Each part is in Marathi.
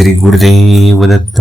श्री गुरुदेव दत्त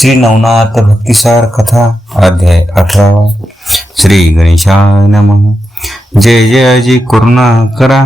श्री नवनाथ भक्तिसार कथा अध्याय अठरावा श्री गणेशाय नमः. जय जय अजी करुणा करा.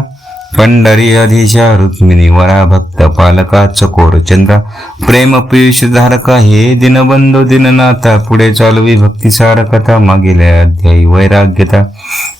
पंढरी अधीशा रुक्मिणी वरा भक्त पालका चकोर चंद्रा. प्रेम पियुष धारका हे दिनबंधू दिननाथा पुढे चालवी भक्तिसार कथा. मागील अध्यायी वैराग्यता.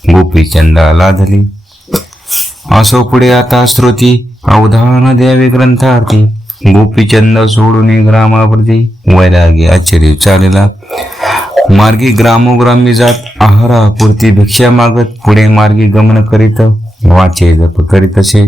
गोपीचंदा लाधली असो पुढे आता श्रोती अवधान द्यावे ग्रंथार्थी गोपीचंद सोडून ग्रामावरती वैरागी आश्चर्य चालला. मार्गी ग्रामोग्रामी जात आहारापुरती भिक्षा मागत पुढे मार्गी गमन करीत वाचे जप करीत असे.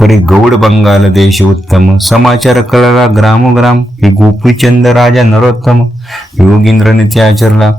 परी गौड बंगाल देश उत्तम समाचार कळला ग्रामोग्राम की गोपीचंद राजा नरोत्तम. योगींद्र ते आचरला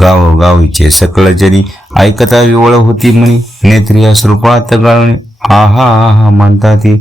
गाव गावीचे सकळ जरी ऐकता विवळ होती म्हणी नेत्रिया स्वरूपात गाळणे. आहा आहा म्हणता ती.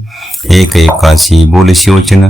एक एकाशी बोल शिवचन.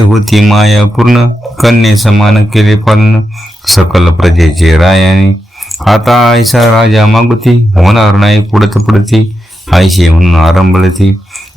होती माया पूर्ण. कन्ये समान केले पालन. सकल प्रजेचे रायाने. आता आयसा राजा मागुती. होणार नाही पुढत पुढती. आयशे म्हणून आरंभळती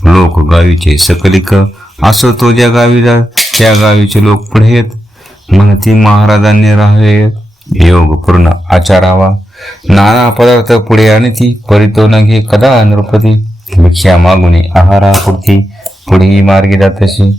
लोक गावीचे सकलिक. असो तो ज्या गावी जा त्या गावीचे लोक पुढे येत. म्हणती महाराजांनी राहावे. योग पूर्ण आचारावा. नाना पदार्थ पुढे आणती परितो न घे कदा नृपती भिक्षा मागुने आहारापुरती पुढे मार्गी जातशी.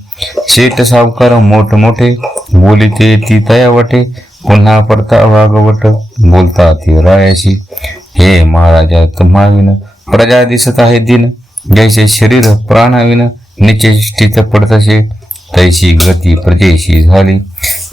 शेठ सावकार मोठ मोठे बोलिते ती तया वाटे पुन्हा परता वागवट बोलता ती रायाशी. हे महाराजा तुम्हा विन प्रजा दिसत आहे दिन जैसे शरीर प्राणाविन निश्चित पडतसे. तैशी गती प्रजेशी झाली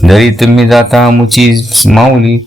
जरी तुम्ही जाता मुची माऊली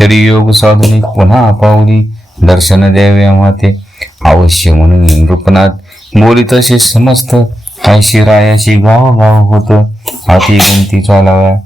तरी योग साधने पुन्हा पावली. दर्शन द्यावे माते. अवश्य म्हणून नृपनाथ बोली तसे समस्त. ऐशी रायाशी गाव गाव होत. हाती गंती चालाव्या.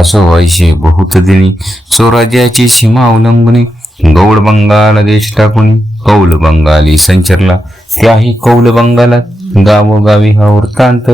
असो ऐशे बहुत दिनी. स्वराज्याची सीमा अवलंबनी. गौड बंगाल देश टाकून. कौल बंगाली संचरला. त्याही कौल बंगालात. गावोगावी हा वृत्तांत.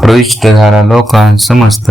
प्रविष्ट झाला लोकां समस्त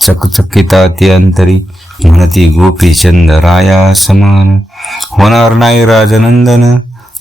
चकचकिता ती अंतरी म्हणती गोपीचंद राया समान होणार नाही राजनंदन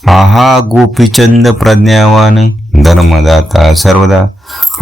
आहा गोपीचंद प्रज्ञावान धर्मदाता सर्वदा।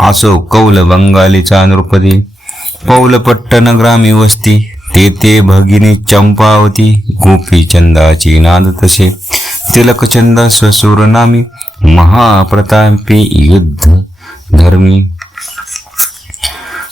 असो कौल बंगालीचा नृपदी पौलपट्टण ग्रामी वस्ती तेथे भगिनी चंपावती गोपीचंदाची नाद तसे। तिलकचंद ससुरनामी नामी महाप्रतापी युद्ध धर्मी।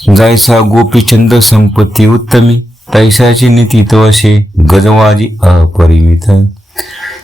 जायसा गोपीचंद संपत्ती उत्तमी तैसाची नीती तो असे गजवाजी अपरिमित.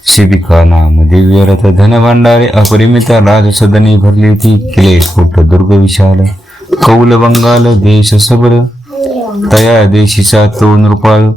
शिबिका नाम दिव्यरथ धनभांडारे अपरिमित राजसदनी भरली ती किले कोट दुर्ग विशाल. कौल बंगाल देश सबल. तया देशीचा तो नृपाळ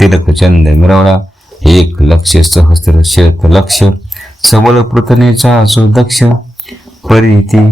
तिलकचंद मिरवला एक लक्ष सहस्र शत लक्ष सबल पृतनेचा असो दक्ष. परिती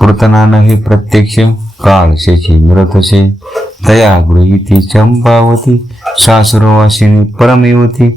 पृतना हे प्रत्यक्ष. काळ शेची मिरतसे तया चंपावती सासुरवासिनी परमेवती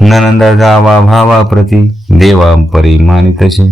ननंदा जावा भावा प्रती देवा परिमानितसे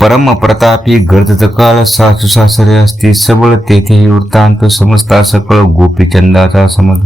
परम प्रतापी गर्दत काळ सासू सासरे असती सबळ तेथे वृत्तांत समजता सकळ गोपीचंदाचा समज.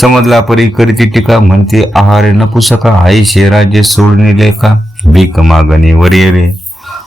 समजला परी करीती टीका म्हणते आहारे नपुसका आई राज्य सोडणे लेखा भीक मागणे वरियरे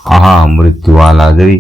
आहा मृत्यू आला जरी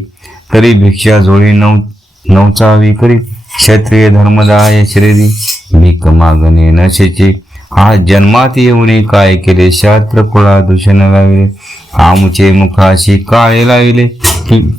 तरी भिक्षा जोळी नव्हती. नवचा करी क्षत्रिय धर्मदाय श्रेरी भीक मागणे नशेचे. हा जन्मात येऊने काय केले? शास्त्र कुळा दूषण लाविले. आमचे मुखाशी काळे लाविले.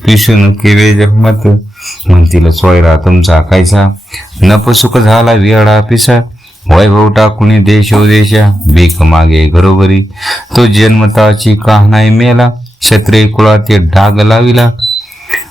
पिसून केले जगमत. म्हणतील सोयरा तुमचा कायसा नपसुख झाला विहाडा पिसा. वैभव टाकुनी देशोदेशा भीक मागे घरोघरी. तो जन्मताची काहनाई मेला. क्षत्रिय कुळात डाग लाविला.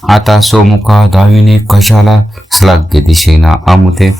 आता सोमुखा दाविने कशाला श्लाघ्य दिशेना आमुते?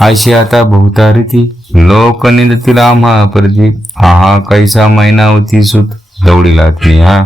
आयशी आता बहुतारिती लोक तिला आम्हा परजी आहा कैसा मैनावती सुत दौडीला मी हा?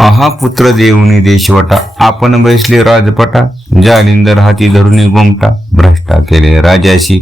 आहा पुत्र देऊनी देशवटा आपण बैसले राजपटा जालिंदर हाती धरुनी गोमटा भ्रष्टा केले राजाशी.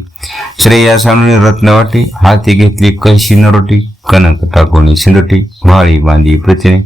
श्रेया सांडून रत्नवाटी हाती घेतली कशी नरोटी कनक टाकोनी शिंदटी भाळी बांधी प्रतिने.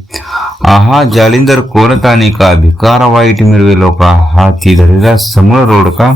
आहा जालिंदर कोणताने का भिकार वाईट मिरवे लोका हाती धरेला समोर रोडका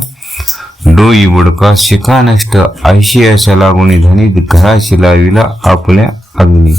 डोई बुडका शिखा नष्ट ऐशी अशा लागून धनी घराशी लाविला आपल्या अग्नी.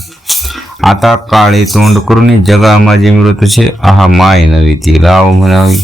आता काळे तोंड करून जगा माझे मृतचे आहा माय नवी ती लाव म्हणावी.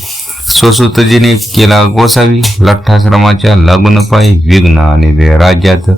स्वसुतजीने केला गोसावी. लठ्ठाश्रमाच्या लग्न पायी विघ्न आणि राज्यात.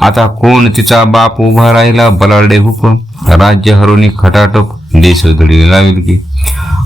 आता कोण तिचा बाप उभा राहिला बलाडे हुकम. राज्य हरुणी खटाटोप देश लावेल की.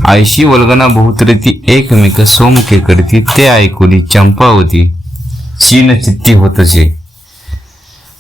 आयशी वल्गना बहुतरी ती एकमेक सोमके करती ते ऐकुली चंपावती. चीन चित्ती होतसे.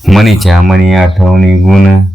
मनीच्या मनी आठवणी गुण.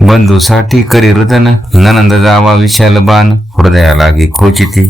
बंधूसाठी करी रुदन ननंद जावा विशाल बाण हृदया लागे खोचिती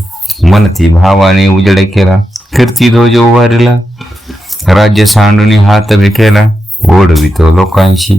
मनती भावाने उजड केला फिरती ध्वज उभारला राज्य सांडून हात भेटेला ओढवितो लोकांशी.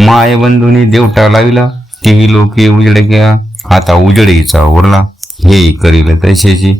माय बंधूनी देवटा लाविला तेही लोके उजड केला आता उजडीचा उरला हे करील तशाची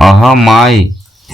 अहा माय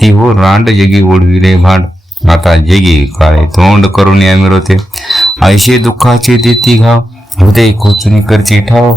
ती हो रांड जगी ओढविले भांड आता जगी काळे तोंड करून या मिरवते ऐशे दुःखाचे देती घाव हृदय खोचून करची ठाव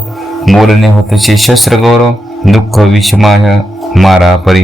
बोलणे होतसे शस्त्र गौरव दुःख विषमाय मारा परी.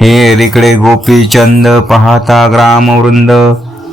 हे रिकडे गोपी चंद पाहता ग्राम वृंद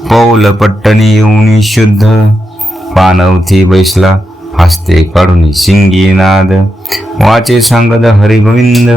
पौल पट्टणी येऊन शुद्ध. पानवती बैसला हस्ते काढून सिंगी नाद. वाचे सांगद हरिगोविंद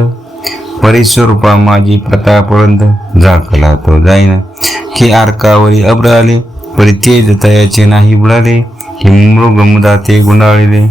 परिस्वरूपा माझी प्रतापवंत झाकला तो जाईना. की आरकावरी अबडाले परी तेज तयाचे नाही बुडाले. की मृग मुदाते गुंडाळले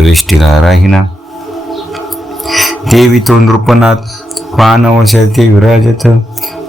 वेष्टीला राहिना देवी तो नृपनाथ पानवशाते विराजत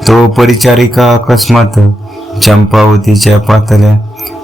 तो परिचारिका अकस्मात चंपावतीच्या पातल्या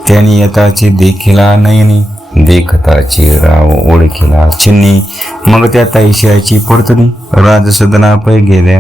त्याने यथाची देखिला नयनी देखताची राव ओळखीला चिन्नी मग त्या तैशाची परतणी राजसदना पै गेल्या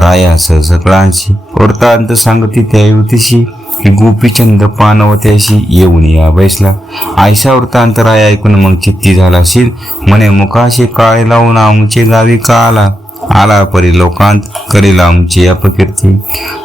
रायास सकळांशी वृत्तांत सांगती त्या युतीशी. गोपीचंद पानवत्याशी येऊन या बैसला. आयशा वृत्तांतराय ऐकून मग चित्ती झाला. शील म्हणे मुखाशी काळे लावून आमचे गावी का आला? आला परी लोकांत करील आमची अपकीर्ती.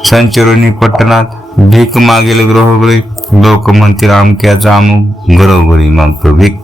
संचरणी पट्टणात भीक मागेल ग्रहोगरी लोक म्हणतील आमक्याचा अमुक घरोघरी मागतो भीक.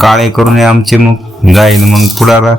काळे करून आमचे मुख. जाईल मग पुढारा.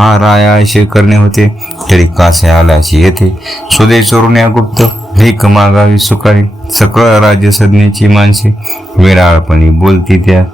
हा राया असे करणे होते. तरी कासे आलाशी येथे सुदे चोरुण्या गुप्त भीक मागावी सुकाळी सकळ राज्य सज्ञेची माणसे. वेडाळपणी बोलती त्या.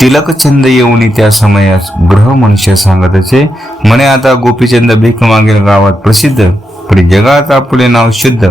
तिलक छंद येऊन त्या समयास ग्रह मनुष्य सांगत असे म्हणे आता गोपीचंद भीक मागेल गावात प्रसिद्ध. पण जगात आपले नाव शुद्ध.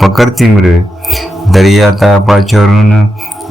पकडती मिळवे दर्या तापाचरून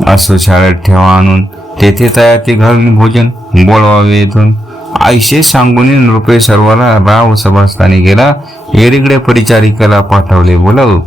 असो शाळेत ठेवा आणून. तेथे तयाती घालून भोजन. बोलवावे येथून आयशे सांगून नृपे सर्वाला राव सभास्थानी गेला. एरीकडे परिचारिकाला पाठवले बोलाव.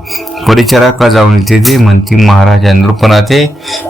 परिचारिका जाऊन तेथे म्हणती महाराजा नृपनाथे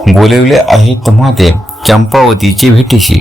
बोलवले आहे तुम्हा ते चंपावतीची भेटीशी.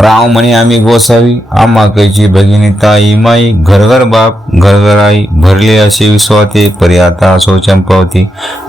राव म्हणे आम्ही गोसावी आमाकाची भगिनी ताई माई घरघर बाप घरघर आई भरले असे विश्वाते परी आता असो चंपावती.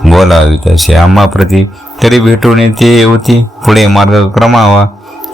बोलावी तसे आम्हा प्रती तरी भेटून येते होती पुढे मार्ग क्रमावा.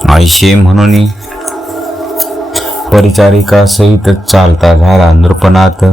आयशे म्हणून परिचारिका सहित चालता झाला नृपनाथ.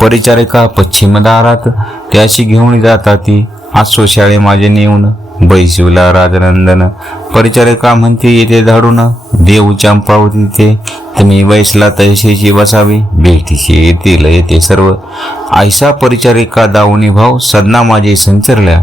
परिचारिका पश्चिम दारात त्याशी घेऊन जातात ती. आसो शाळे माझे नेऊन बैशिवला राजनंदन. परिचारिका म्हणते येते धाडून देव चंपावती ते तुम्ही बैसला तैशीची बसावी भेटीशी येतील येते सर्व. आयसा परिचारिका दावणी भाव सदना माझे संचरल्या.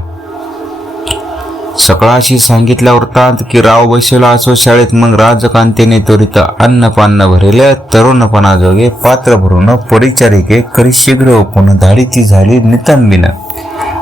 सकाळाशी सांगितल्या वृत्तांत की राव बसवला असो शाळेत मग राजकांतीने त्वरित अन्नपान्न भरल्या तरुणपणाजोगे पात्र भरून परिचारिके करी शीघ्र ओपून धाडीची झाली नितंबिन.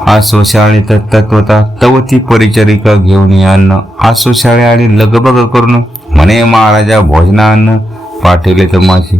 आसो शाळेत तत्वता तवती परिचारिका घेऊन ये अन्न आसो शाळे आली लगबग करून. म्हणे महाराजा भोजनान्न पाठवले तर माझे.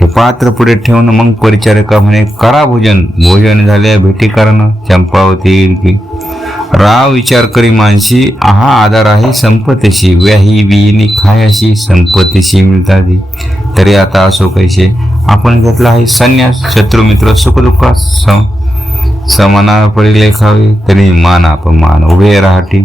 हे पात्र पुढे ठेवून मग परिचारिका म्हणे करा भोजन भोजन झाल्या भेटी कारण चंपावती येईल की राव विचार करी मानशी आहा आधार आहे संपत्तीशी. व्याही विहिनी खायाशी संपत्तीशी मिळतात. तरी आता असो कैसे आपण घेतला आहे संन्यास. शत्रुमित्र सुखदुःखात सम समाना पडले खावे तरी मान अपमान उभे राहटी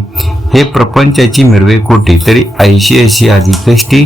हे प्रपंचाची मिरवे कोटी तरी ऐशी अशी आधी कष्टी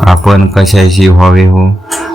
आपण कशाशी व्हावे हो?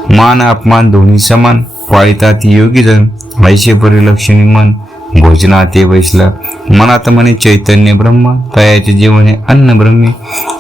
मान अपमान दोन्ही समान पाळितात योगी जण ऐशे परिलक्षणी मन. भोजनात ते बैसला मनात म्हणे चैतन्य ब्रह्म तयाचे जीवन हे अन्न ब्रह्मी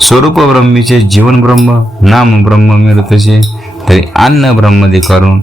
स्वरूप ब्रह्मीचे जीवन ब्रह्म नाम ब्रह्म मिळतसे तरी अन्न ब्रह्म करून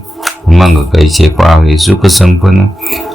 मग कैसे पाहावे सुख संपन्न?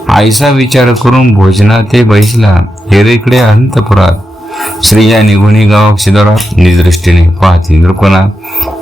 आईचा विचार करून भोजनात ते बैसला हेरेकडे अंतपुरात स्त्रिया निघुणी गावाक्षिद्वारा निदृष्टीने पाहती नृपणा.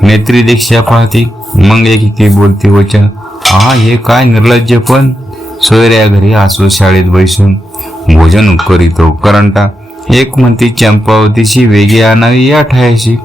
नेत्री दीक्षा पाहती मग एकेकी बोलती वचन हा हे काय निर्लज्ज पण सोयऱ्या घरी आसू शाळेत बैसून भोजन करीतो करंटा. एक म्हणती चंपावतीची वेगी आणावी या ठायाशी.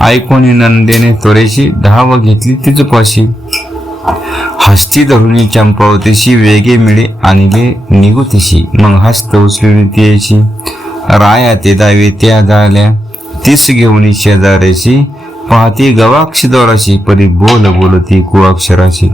ऐकून नंदेने त्वरेशी धाव घेतली तिच पाशी हस्ती धरुणी चंपावतीशी वेगे मिळे आणले निगुतीशी मग हस्त उचलून तिची राया ते दावे त्या झाल्या तीस घेऊन शेजाऱ्याशी. पाहती गवाक्ष दोराशी परी बोल बोलती कुअक्षराशी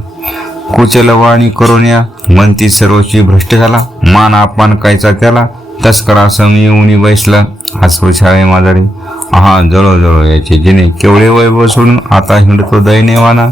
कुचल आणि करुण्या म्हणती सर्वची भ्रष्ट झाला. मान अपमान कायचा त्याला. तस्करा सम येऊन बैसला. हसू शाळे माझाडे हा जळो जळो याचे जिने केवढे वैभव सोडून आता हिंडतो दैनेवाना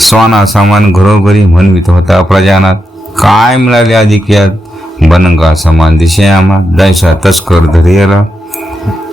स्वाना सामान घरोघरी म्हणवित होता प्रजानात काय मिळाले अधिक यात? बनंगा समान दिशे आम्हा दैसा तस्कर धरियाला.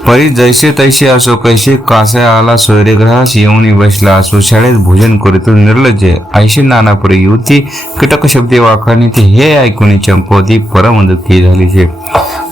परी जैसे तैसे असो कैसे कासे आला सूर्यग्रहास येऊन बसला असो शाळेत भोजन करीतो निर्लज्ज. ऐशी नानापुरी युवती कीटक शब्दे वाखाणी ते हे ऐकून चंपावती परम दुःखी झाली शे.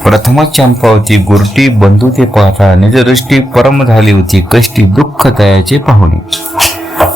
प्रथमच चंपावती गुरटी बंधू ते पाहता निजदृष्टी परम झाली होती कष्टी दुःख तयाचे पाहुणे.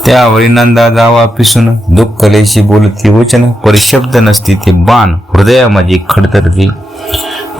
त्यावेळी नंदा जावा पिसून दुःख कलेशी बोलती वचन परिशब्द नसती ते बाण हृदया माझी खडतरती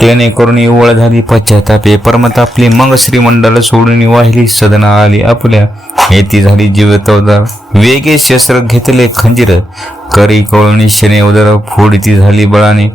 त्याने करून ओळ झाली पश्चातापे. परमत आपली मग श्रीमंडल सोडून वाहिली सदना आली आपल्या. येती झाली जीवतवदार वेगे शस्त्र घेतले खंजीर. करी कळणी शने उदर फोडती झाली बळाने.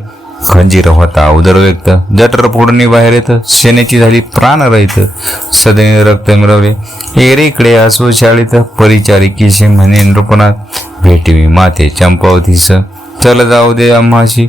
खंजीर होता उदर व्यक्त. जटर फोडणी बाहेर येत सेनेची झाली प्राण रहित सदने रक्त मिळवले. एरेकडे असो शाळेत. परिचारिकेशी म्हणे नृपणात भेटवी माते चंपावतीस. चल जाऊ दे आम्हाशी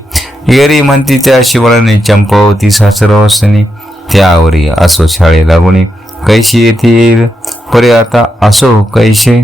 येरी म्हणती त्या शिवळाने चंपावती सासरवासनी त्यावरी असो शाळे गुणी कैशी येतील? येईल परे आता असो कैसे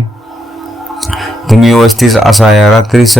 तुम्ही वस्तीस असा या रात्रीस?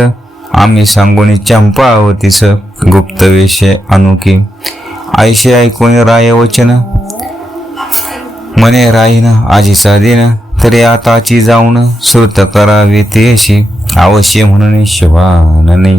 आम्ही सांगून चंपावतीस गुप्त वेशे अनुकी आयशे ऐकून राय वचन? मने राहीन आजीचा दिन तरी आताची जाऊन श्रुत करावी ती अशी अवश्य म्हणून शिवानने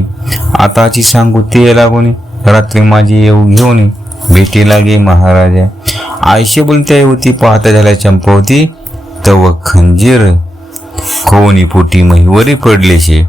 आताची सांगू ते लागून रात्री माझी येऊ घेऊन भेटी लागे महाराजा. आयशे बोलत्या होती पाहता झाल्या चंपवती तव खंजीर. कोणी पोटी महिवरी पडलेशे.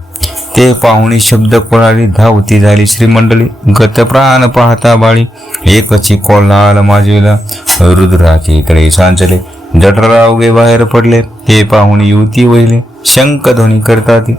ते पाहुणे शब्द पळाली धावती झाली श्रीमंडळी गतप्राण पाहता बाळी एकची कोल्हाल माजविला. रुद्राचे तळे सांचले जठरावगे बाहेर पडले. ते पाहुणे युवती वहिले. शंखध्वनी करतात.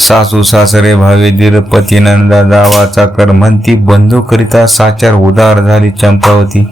सासू सासरे भावे दीर पती नंदा दावाचा कर म्हणती बंधू करिता साचार उदार झाली चंपावती.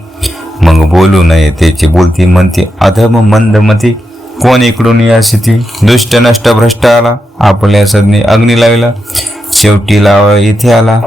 मग बोलू नये त्याची बोलती म्हणते अधम मंदमती कोण इकडून या स्थिती दुष्ट नष्ट भ्रष्ट आला. आपल्या सदने अग्नी लावला. शेवटी लावा इथे आला.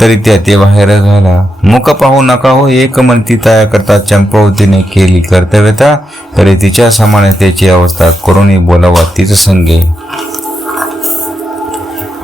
तरी त्या ते बाहेर झाला मुख पाहू नका हो एक म्हणती तया करता चंपावतीने केली कर्तव्यता तरी तिच्या समानतेची अवस्था करुणी बोलावा तिचं संगे.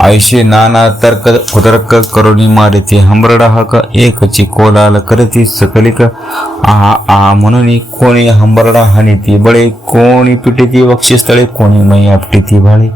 आयुष्य नाना तर्क कुतर्क करुणी मारिती हंबरडा हक एकची कोलाल करती सकलिक. आहा आहा म्हणून कोणी हंबरडा हानिती बळे कोणी पिटिती वक्षस्थळे कोणी मैया आपटिती भाळे.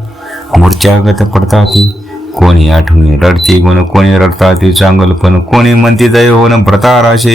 मूर्छागत पडताती कोणी आठवणी रडते गुण कोणी रडताती चांगल पण कोणी म्हणते दय होण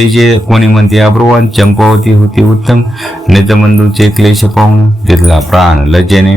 जे कोणी म्हणते अब्रुवान चंपावती होती उत्तम. नेतमंदूचे क्लेश पाहून तिथला प्राण लज्जेने.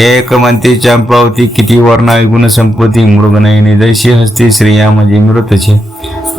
एक म्हणते चंपावती किती वर्णावी गुण संपत्ती मृगनयने जैशी हस्ती श्रिया म्हणजे मृतचे.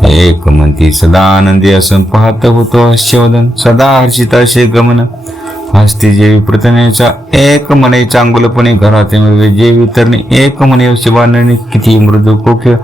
एक म्हणती सदा आनंदी असं पाहत होतो हास्यवदन सदा हर्षिता असे गमन. हस्ती जेवी प्रतनेचा एक मने चांगुलपणे घराते मिळवे जेवी तरणे एक म्हणे शिवानने किती मृदू कोख्य?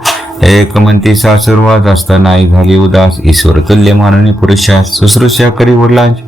एक म्हणते सासुरवाद असता नाही झाली उदास ईश्वर तुल्य माननी पुरुषा शुश्रूषा करी वडिलांची.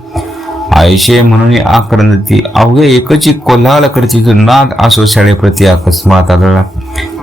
आयुष्य म्हणून आक्रंदती अवघे एकची कोल्हाल करती तो नाद आसो शाळेप्रती अकस्मात आदळला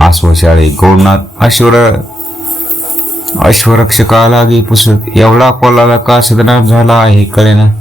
आसो शाळे गौरनाथ अश्वर अश्वरक्षकाला गे पुसत एवढा कोल्हाला का सदनात झाला आहे कळेना?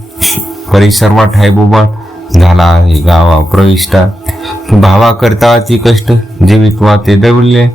परिसर्वा ठायबोबा झाला आहे. गावा प्रविष्टा. भावा करता अति कष्ट जीवित्वा ते दविले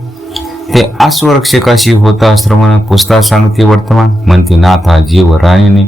ते आस्वरक्षकाशी होता. श्रमण पुस्ता सांगते वर्तमान. म्हणते नाथा जीव राणीने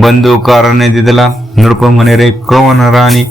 बंधू कारणे दिदला. नृप म्हणे रे कवन राणी?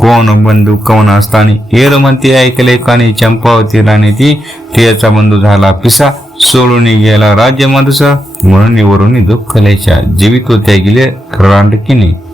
कोण बंधू कवन असतानी येर म्हणते ऐकले काने चंपावती राणी ती. तिचा बंधू झाला पिसा. सोडून गेला राज्य मधुसा म्हणून वरून दुःख लेशा जीवित होत्या गेले रांडकीने.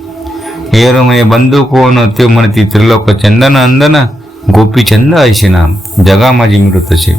हेरमय बंधू कोण ते म्हणती त्रिलोक चंदन अंदन गोपीचंद ऐशी नाम जगा माझी मिळत असे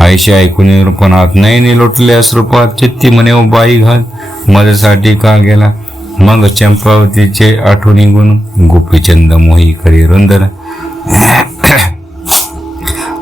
ऐशी ऐकून निरूपणात नयनी लोटल्या स्वरूपात चित्ती म्हणे ओ बाई घाल माझ्यासाठी का गेला मग चंपावतीचे आठवणी गुण गोपीचंद मोही करी रुंदन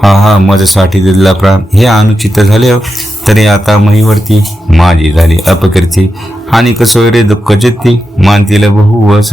आहा हा माझ्यासाठी दिलेला प्राण हे अनुचित झाले हो. तरी आता महीवरती माझी झाली अपकीर्ती आणि कसोरे दुःख चित्ती मानतील बहु वस।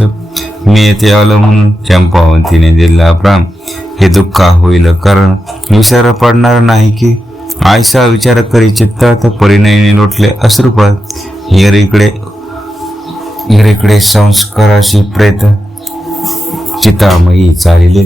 मी येथे आलो म्हणून चंपावंतीने दिला प्राण। हे दुःख होईल कारण विचार पडणार नाही की। आयसा विचार करी चित्तात परिणयने लोटले अश्रुपात। येरीकडे येरीकडे संस्काराशी प्रेत। चितामयी चालिले।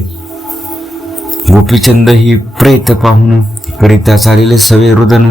गोपीचंद ही प्रेत पाहून करिता चालिले सवे रुदन।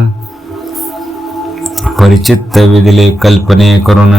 परिचित विदिले कल्पने करून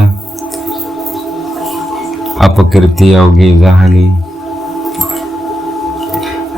अपकीर्ती अवघी झाली.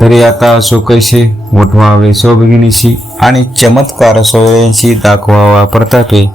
तरी आता असो कैसे उठवावे सौभगिनीशी आणि चमत्कार सोयांशी दाखवावा प्रतापे.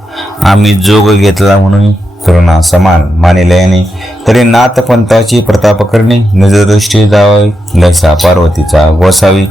आम्ही जोग घेतला म्हणून तरुणा समान मानिल्याने तरी नाथपंथाची प्रताप करणे निजदृष्टी जावे लसा पार्वतीचा गोसावी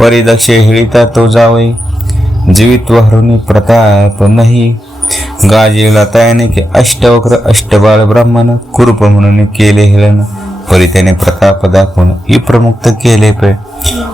परिदक्ष हिळिता तो जावे जीवित हरुणी प्रताप नाही। गाजीला तयाने की अष्टवक्र अष्टबाळ ब्राह्मण कुरूप म्हणून केले हेलन परी त्याने प्रताप दाखवून इप्रमुक्त केले पे।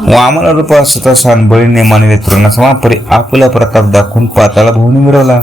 वामन रूपा सुतासान सांबळीने मानले तरुणासमा वापरी आपला प्रताप दाखवून पाताला भोवून मिरवला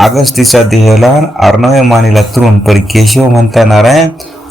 अगस्तीचा देह लहान अर्णवे मानेला तरुण परी केशव म्हणता नारायण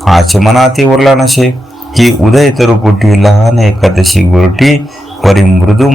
आचमनाती उरला नसे की उदय तरुपुटी लहान एकादशी गुरुटी परी मृदू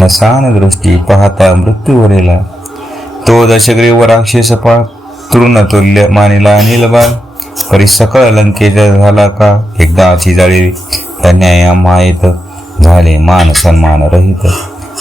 नसान दृष्टी पाहता मृत्यूवरेला तो दशग्रीव राक्षस पा तरुण अनिल बाळ परी सकळ लंकेचा झाला का? एकदा अशी जाळी अन्याय माहीत झाले मान सन्मान रहित.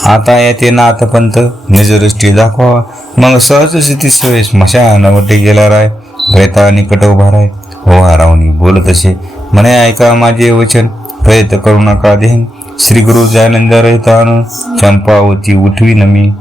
आता येते नाथपंत निजदृष्टी दाखवा. मग सहज स्थिती सवे स्मशानावटी गेला राय. प्रेता निकट उभा राय. हो हारावणी बोलत असे म्हणे ऐका माझे वचन. प्रयत्न करू नका देहन. श्री गुरु जयानंद रहित चंपावती उठवी नमी मी।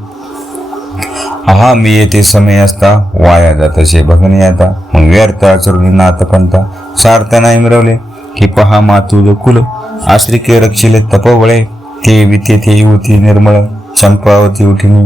हा मी येथे समय असता वाया जात असे बघणे आता। मग व्यर्थ आचरणी नाथपंथा सार्थ नाही मिळवले की पहा मातुद कुल आश्रिके रक्षिले तपवळे। ते विते ते युवती निर्मळ चंपावती उठिनी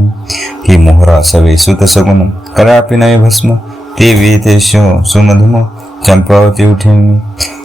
ही मोहरा सवे सुत सगुण कदापि नवे भस्म। ते वेते शो सुमधुम चंपावती उठिनी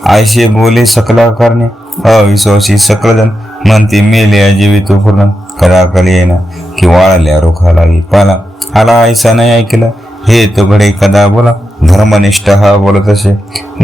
आयशे बोले सकला करणे अविश्वासी सकळजण म्हणते मेले जीवित पूर्ण कदा कली येणं की वाळल्या रोखा लागी पाला आला ऐसा नाही ऐकला हे तो घडे कदा बोला धर्मनिष्ठ हा बोलत असे.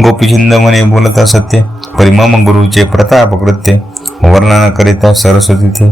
गोपीचंद म्हणे बोलत सत्य परिमम गुरुचे प्रताप कृत्य. वर्णन करिता सरस्वती ते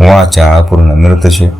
वाचा अपूर्ण मिळतसे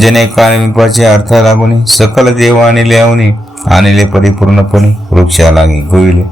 जने काळमिपाचे अर्थ लागून सकल देव आणले आवनी आणले परिपूर्णपणे वृक्षा लागे गोविले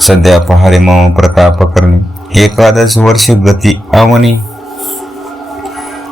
सध्या पहारे मम प्रताप करणे. एकादश वर्ष गती आवनी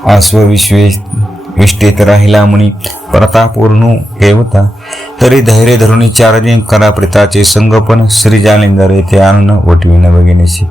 अश्वविश्वे विष्टेत राहिला मुनी प्रतापूर्ण होता. तरी धैर्य धरुणी चार दिन कराप्रिताचे संगोपन श्री जालिंदर येथे आणून वटविण बघिनेशी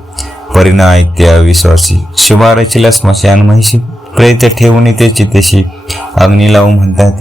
परिणा ऐत्या विश्वासी शुभारचीला स्मशान महिषी प्रेत ठेवून ते चितेशी. अग्नी लावू म्हणतात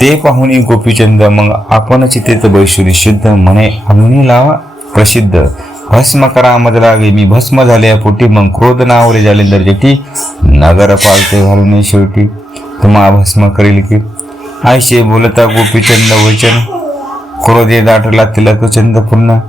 ते. पाहुणी गोपीचंद मग आपण चितेत बैशुरी शुद्ध म्हणे. अग्नी लावा. प्रसिद्ध. भस्म करा मध लागे मी भस्म झाल्या पोटी मग क्रोध नावले जालिंदर जेटी नगर पालते घालून शेवटी. तुम्हा भस्म करील की? आयशे बोलता गोपीचंद वचन. क्रोधे दाटला तिलक चंद पुन्हा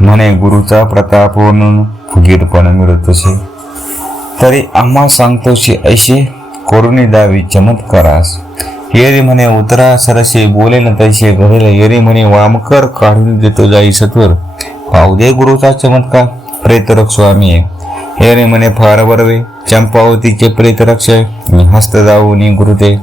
म्हणे गुरुचा प्रताप म्हणून फुगीरपण मिळत असे. तरी आम्हा सांगतोशी ऐशे करुणी दावी चमत्कारास. येरी म्हणे उतरा सरसे बोले न तैसे घडेल. येरी म्हणे वामकर काढून देतो जाई सत्वर. पाहू दे गुरुचा चमत्कार प्रेतरक स्वामी आहे. येरी म्हणे फार बरवे चंपावतीचे प्रेतरक्ष मी हस्त गुरु गुरुदेव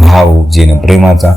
भाऊ जिन प्रेमाचा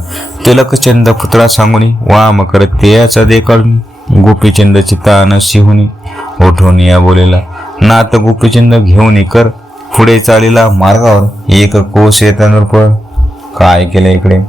तिलकचंद पुतळा सांगुनी वाम करत तेयाचा दे काढून गोपीचंद चित्तान शिहुनी ओठून या बोलेला नात गोपीचंद घेऊन कर पुढे चालेला मार्गावर एक कोस येताना पण काय केलं इकडे?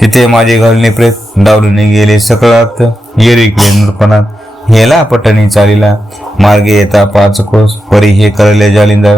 तिथे माझे घालणे प्रेत डावलून गेले सकळात. येरी इकडे नृपणात. हेला पटणी चालीला. मार्गे येता पाच कोस. परी हे करले जालिंदा.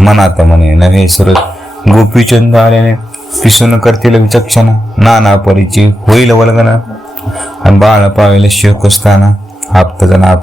मनात म्हणे नव्हे सुरत. गोपीचंद आल्याने पिसून करतील विचक्षण. नाना परीची होईल वल्गना आणि बाळ पावेल शोकस्ताना असताना आपत ना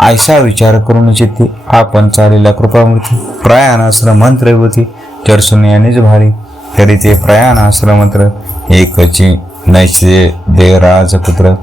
आयसा विचार करून चित्ती आपण चालेला कृपामूर्ती प्रयाणाश्रम मंत्र होती चर्चून यानेच भारी तरी ते प्रयाणाश्र मंत्र एकची नैसे देवराज पुत्र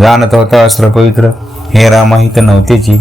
जाणत होता अस्त्र पवित्र हे रामाहित नव्हतेची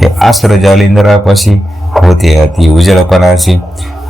ते अस्त्र जालिंदरापाशी होते अति उजळपणाशी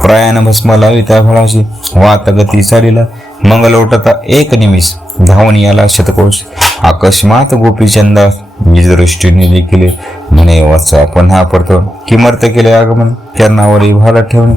प्रयाण भस्म लाविता फळाशी वात गती चालीला मंगल उठता एक निमिष धावून याला शतकोश. अकस्मात गोपीचंदास दृष्टीने देखील म्हणे वत्सा हा पडतो. किमर्थ केले आगमन त्यांना वरी भाला ठेवणे.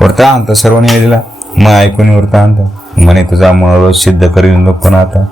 वृत्तांत सर्व निवेदिला. मग ऐकून वृत्तांत म्हणे तुझा मनोरोध सिद्ध करीन पण आता.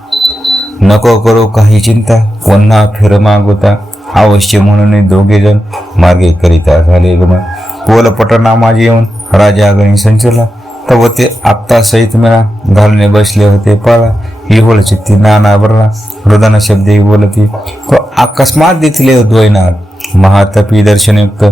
नको करू काही चिंता. पुन्हा फिर मागवता अवश्य म्हणून दोघे जण मार्गे करिता झाले गमन पोलपटना माझे येऊन राजा गणी संचला तव ते आत्ता सहित मेळा घालणे बसले होते पळा ही चित्ती नाना बरला हृदन शब्द बोलती तो अकस्मात दिसले हो द्वैनाथ महातपी दर्शनयुक्त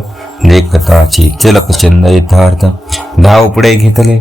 लेखताची तिलकचंद यथार्थ धाव पुढे घेतले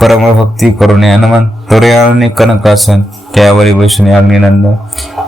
परमभक्ती करुणे हनुमान तोरे कनकासन त्यावरी बसून अग्निनंद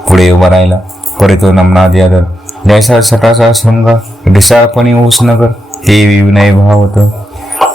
पुढे उभा राहिला परितो नमनाद यादर जैसा सटाचा शृंग ढिसाळपणी ऊसनगर हे ते विनय भावत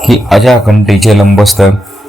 की अजाकंठीचे लंबस्त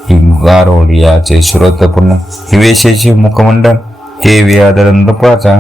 ही गारोडियाचे श्रोतपूर्ण हिवेशेचे मुखमंडळ ते व्यादर नृपाचा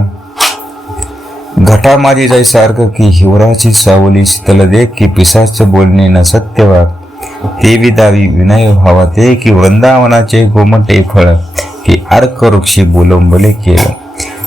घटा माझी जाई सारखं की हिवराची सावली शीतल दे की पिसाच बोलणे न सत्यवाद. देवी दावी विनय व्हावा ते की वृंदावनाचे गोमटे फळ की अर्क वृक्षी बोलंबले केलं.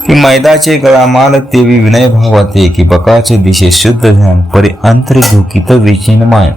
की मैदाचे गळामाल तेवी विनय भावा ते की बकाचे दिशे शुद्ध ध्यान परी अंतरी धुकीत विचिन माय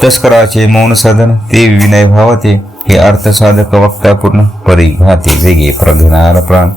तस्कराचे मौन साधन ते विनय भावते हे अर्थसाधक वक्ता वक्तापूर्ण परिघाते वेगे प्रघणार प्राण.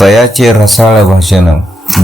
तयाचे रसाळ भाषण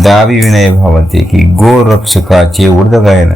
दावी विनय भावते की गो रक्षकाचे गायन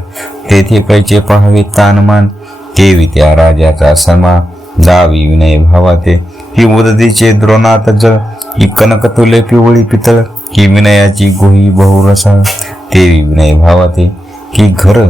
तेथे कैचे पहावे तानमान केवी त्या राजाचा सन्मान. दावी विनय भावाते ही उदतीचे द्रोणात जळ ही कनकतुले पिवळी पितळ ही विनयाची गोही बहुरसा तेवी विनय भावाते की घर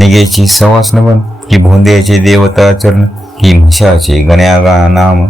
निगेची सवासनवन की भोंद्याचे देवताचरण की म्हशाचे गण्यागा नाम.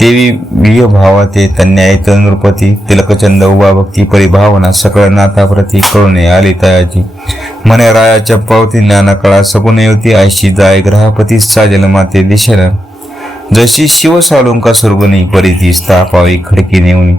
तेवी विय भावाते तन्याय नृपती तिलकचंद उभा भक्ती परिभावना सकळ नाथाप्रती कळणे आली तयाची. मने रायाच्या पावती ज्ञानकळा सगुण होती आयशी जाय ग्रहपती साजल माते दिशेला. जशी शिव सालुंका सुरगुनी परिती स्थापावी खडकी नेऊनी.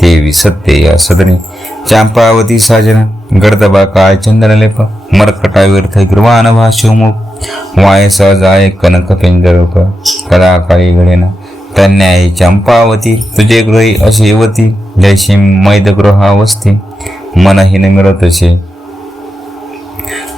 तेवी सत्य या सदनी. चांपावती साजना. गडदबा काय चंद्रलेप लेप? मरकटावीर थै ग्रवान भाषोमुख जाय कनक पेंजरोप कला काळी घडेना. तन्याय चंपावती तुझे गृही अशी युवती जैशी मैद गृहावस्थी. मनहीन मिळतसे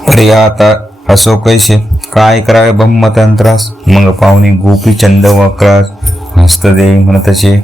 परी आता असो कैसे काय करावे ब्रह्मतंत्रास मग पाहुणी गोपी चंद वक्रास हस्त दे म्हणतसे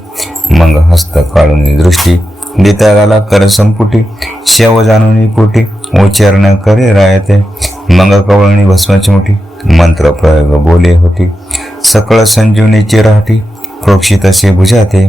मग हस्त काढून दृष्टी. देता झाला कर संपुटी शेव जाणून पोटी उच्चारण करे रायते मंग कवळणी भस्माची मोठी मंत्र प्रयोग बोले होती. सकळ संजीवनीची राहटी प्रोक्षित असे भुजाते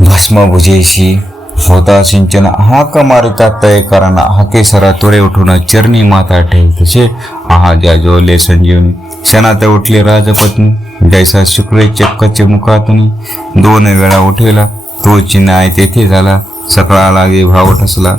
भस्म भुजेशी होता सिंचन हाक मारिता तय कराना हाके सरा तुरे उठून चरणी माता ठेव तसे आहा ज्या जोले संजीवनी क्षणात उठले राजपत्नी जैसा शुक्रे चक्कचे मुखातून दोन वेळा उठेला तो चिन्हाय तेथे झाला. सकळा लागे भाव ठसला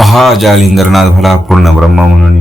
हा जालिंद्रनाथ भला पूर्ण ब्रह्म म्हणून.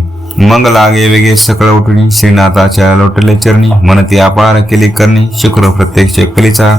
मग लागे वेगे सकळ उठणी. श्रीनाथाच्या लोटले चरणी. म्हणती अपार केली करणी. शुक्र प्रत्यक्ष कलीचा.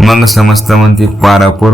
मग समस्त म्हणते पारापूर.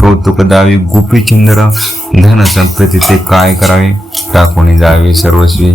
कौतुक दावी गुपी चिंद्र. धन संपत्ती ते काय करावे? टाकून जावे सर्वस्वी.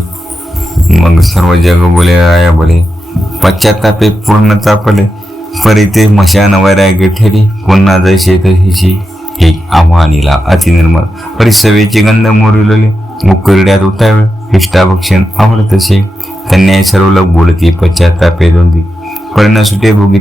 मग सर्व जग बोले राया बोले. पश्चातापे पूर्ण तापले परी ते मशान वैराग्य ठेली पुन्हा जैसे तशीची हे आव्हानीला अतिनिर्मळ परिसवेची गंध मोरिलेले मुकुरड्यात उतावे हिष्टाभक्षण आवड तसे त्यांनी सर्व लोक बोलती पश्चातापे दोंदी पर्ण सुटे भोगी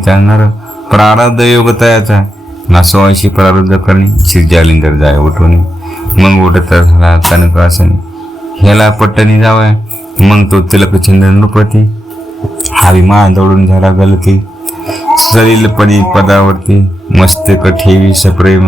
प्रारब्ध योग तयाचा. नासवाशी प्रारब्ध करणे शिरजालिंदर जाय उठवणे. मग उठत झाला कनकासने. ह्याला पट्टणी जावाय. मग तो तिलकचंद नृपती हा विमान दौडून झाला गलती. सलीलपदी पदावरती मस्तक ठेवी सप्रेम.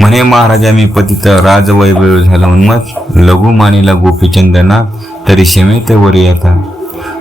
म्हणे महाराजा मी पतित राजवैभव झाला उन्मत लघु मानिला गोपीचंदना तरी शमेत वरी आता.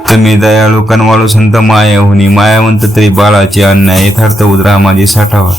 तुम्ही दयाळू कनवाळू संत माया होनी मायावंत तरी बाळाचे अन्याय यथार्थ उदरा माझी साठावा.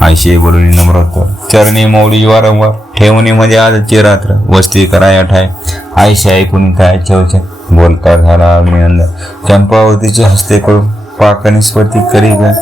आयशी बोलून नम्रत चरणी मौली वारंवार ठेवणी म्हणजे आजची रात्र. वस्ती कराया ठाय. आयशी ऐकून काय चवचे बोलता झाला अग्निनंद चंपावतीचे हस्ते करून पाक स्पर्धी करी ग.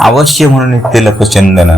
अवश्य म्हणून तिलक चंदन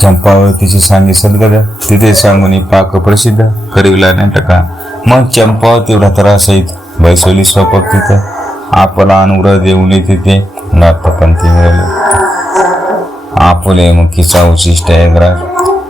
चंपावतीची सांगे सद्गद तिथे सांगून पाक प्रसिद्ध. करिवला नाटका. मग चंपावती व्रतरासहित बैसवली स्वपक तिथं आपला अनुग्रह देऊन तिथे नाथपंथी मिळाले. आपले मुखीचा उशिष्ट एग्रास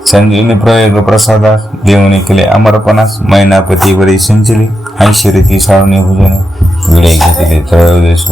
संजीवनी प्रयोग प्रसादास देऊन केले अमरपणास. मैनापतीवरी सिंचली. ऐश्वरीती सावणी भुजने. विडे घेतले त्रयोदश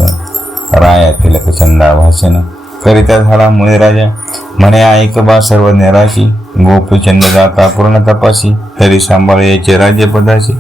राया तिलक चंदा भाषण करिता झाला मुळे राजा म्हणे ऐक बा सर्व निराशी गोपीचंद जाता पूर्ण तपाशी तरी सांभाळ याचे राज्यपदाशी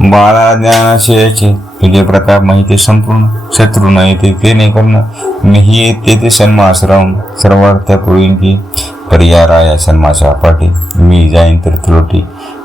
बाळा ज्ञानाशी याचे तुझे प्रताप माहिती संपूर्ण शत्रू न येते ते नाही करणं मीही येते ते सन्मास राहून सर्वार्थ पुढील की पर्या राया सन्मासा पाठी मी जाईन तर त्रुटी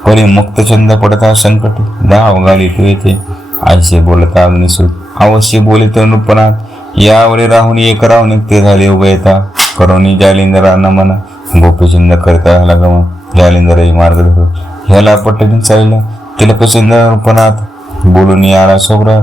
परी मुक्तचंद पडता संकट धाव गाली तू येते आयशे बोलता अग्निसूत अवश्य बोलित अनुपणात यावरे राहून एक राहून ते झाले उभयता करोनी जालिंदरांना म्हणा गोपीचंद करता झाला गमन जालिंदर मार्ग धरू ह्याला पटकन चाललं. तिलकचंद अनुपणात बोलून आला सोबरा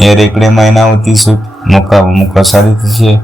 या रेकडे मैनावती सुत मुका मुका साधी तिचे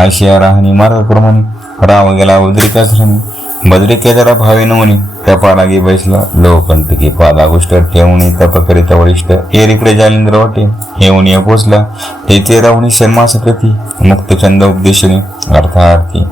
आशिया राहणी मार्गक्रमाने राव गेला उद्रिकाच राहणी बद्रिकेजरा भावे नवनी त्या पालागी बैसला. लोकंतकी पाला गोष्ट ठेवणी तपकरिता वरिष्ठ. एरीकडे जालिंद्र वाटे. येऊन या पोचला. तेथे राहुणी शर्मास प्रती मुक्त छंद उपदेशने अर्थार्थी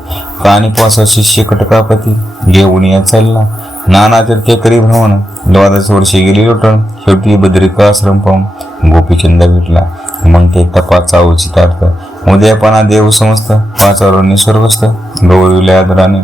कानिपास शिष्य कटकापती घेऊन या चालला. नाना तर करी भ्रमण द्वादश वर्षी गेली लोटण शेवटी बद्रिका आश्रम पाहून गोपीचंद भेटला. मग ते तपाचा उचितार्थ. उदयपणा देव समस्त पाचारोनी सर्वस्त गौरविल्या आदराने.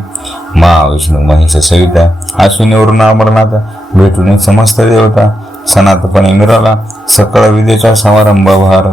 महाविष्णू महेश सविता अश्विनीवरून अमरनाथ भेटून समस्त देवता सनातपणे मिळाला सकळ विद्येचा समारंभ भार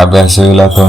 अभ्यास वेळेला तो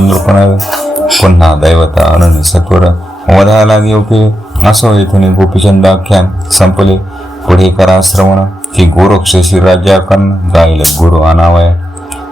पुन्हा दैवता अनन्य सत्वर वधा लागे ओके असो येथून गोपीचंद आख्यान संपले. पुढे करा श्रवण की गोरक्ष राज्या कर्ण गाईल गुरु अनावय.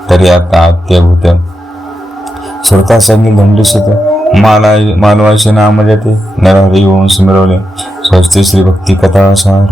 तरी आता अत्यभूत. श्रोता संगीत धंडीसुत माला मालवाचे नाम देते नरहरी वंश मिळवले स्वस्ती श्री भक्ती कथा सार।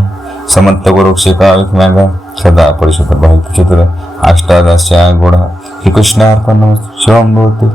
समंत गोरक्षे काविक मॅगा सदा परिषद भाविक चित्र, अष्टादशा गोडा श्री कृष्ण अर्पण शिवम भवतु।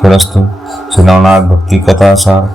शिरस्तु श्री नवनाथ भक्ती कथा सार।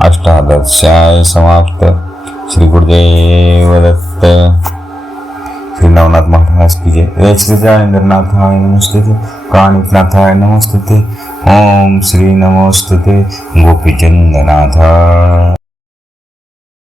अष्टादशाय समाप्त। श्री गुरुदेव दत्त। श्री नवनाथ महाराज की जय। श्री जानेंद्रनाथाय नमस्ते। कानिकनाथाय नमस्ते। ओम श्री नमोस्तुते गोपीचंदनाथा